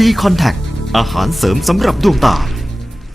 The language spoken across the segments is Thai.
ดีคอนแทคอาหารเสริมสำหรับดวงตา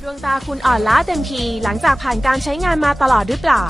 ดวงตาคุณอ่อนล้าเต็มทีหลังจากผ่านการใช้งานมาตลอดหรือเปล่า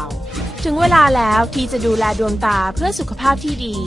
ถึงเวลาแล้วที่จะดูแลดวงตาเพื่อสุขภาพที่ดี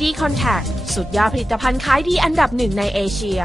d c o n t a c t สุดยอดผลิตภัณฑ์ขายดีอันดับหนึ่งในเอเชีย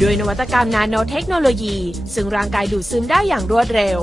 ด้วยนวัตกรรมนาโนเทคโนโลยี ซึ่งร่างกายดูดซึมได้อย่างรวดเร็ว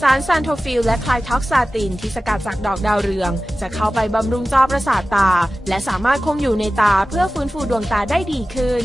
สารซานโทฟิลและคลายท็อกซาตินที่สกัดจากดอกดาวเรือง จะเข้าไปบำรุงจอประสาทตา และสามารถคงอยู่ในตาเพื่อฟื้นฟูดวงตาได้ดีขึ้น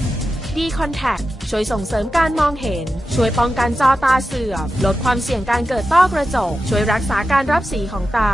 ดีคอนแทคช่วยส่งเสริมการมองเห็น ช่วยป้องกันจอตาเสื่อม ลดความเสี่ยงการเกิดต้อกระจก ช่วยรักษาการรับสีของตา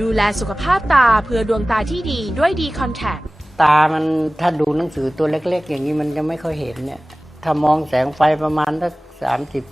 ดูแลสุขภาพตาเพื่อดวงตาที่ดีด้วยดีคอนแทคตามันถ้าดูหนังสือตัวเล็ก ๆ อย่างนี้มันจะไม่ค่อยเห็นเนี่ย ถ้ามองแสงไฟประมาณสักสามสิบ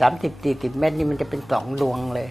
สามสิบสี่สิบเมตรนี่มันจะเป็นสองดวงเลย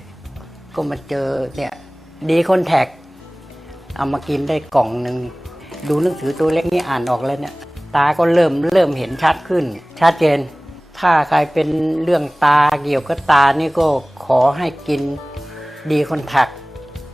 ก็มาเจอเนี่ยดีคอนแทคเอามากินได้กล่องหนึ่ง ดูหนังสือตัวเล็กนี่อ่านออกแล้วเนี่ย ตาก็เริ่มเริ่มเห็นชัดขึ้น ชัดเจน ถ้าใครเป็นเรื่องตาเกี่ยวกับตานี่ก็ขอให้กินดีคอนแทค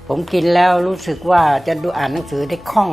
ผมกินแล้วรู้สึกว่าจะดูอ่านหนังสือได้คล่อง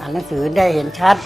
อ่านหนังสือได้เห็นชัด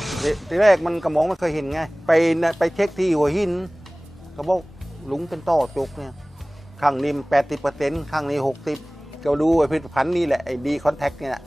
ทีแรกมันกระมองไม่เคยเห็นไง ไปไปเช็คที่หัวหินเขาบอกหลุงเป็นต้อจุกเนี่ยข้างนี้แปดสิบเปอร์เซ็นต์ข้างนี้หกสิบก็ดูไอ้ผลิตภัณฑ์นี่แหละไอ้ดีคอนแทคเนี่ย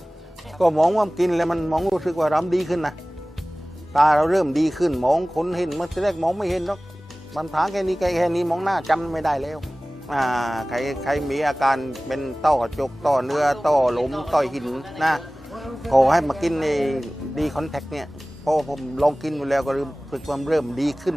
ก็มองว่ากินแล้วมันมองรู้สึกว่าเราดีขึ้นนะ ตาเราเริ่มดีขึ้นมองคนเห็นมันแรกมองไม่เห็นหรอกมันถางแค่นี้แค่นี้มองหน้าจำไม่ได้แล้วอ่าใครใครมีอาการเป็นต้อกระจกต้อเนื้อต้อหลมต้อหินนะขอให้มากินในดีคอนแทคเนี่ยพราะว่าผมลองกินมาแล้วก็รู้สึกคว่าเริ่มดีขึ้น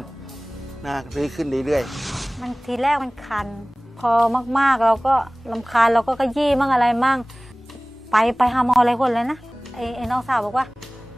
นะดีขึ้นเรื่อยๆมันทีแรกมันคัน พอมากๆเราก็ลำคาญเราก็กระยี่มั่งอะไรมั่งไปไปหาหมออะไรคนเลยนะไอ้ไอ้น้องสาวบอกว่า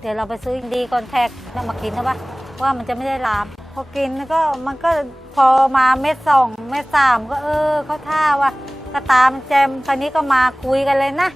เดี๋ยวเราไปซื้อดีคอนแทคแล้วมากินนะว่าว่ามันจะไม่ได้ลาม พอกินแล้วก็มันก็พอมาเม็ดสองเม็ดสามก็เออเขาท่าว่ากระตามแจมคราวนี้ก็มาคุยกันเลยนะ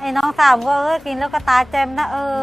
ไอ้น้องสาวก็เออกินแล้วกระตาแจมนะเออ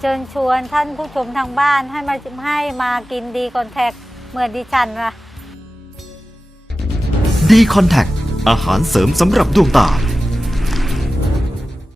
เชิญชวนท่านผู้ชมทางบ้านให้มาให้มากินดีคอนแทคเหมือนดิฉันนะดีคอนแทคอาหารเสริมสำหรับดวงตา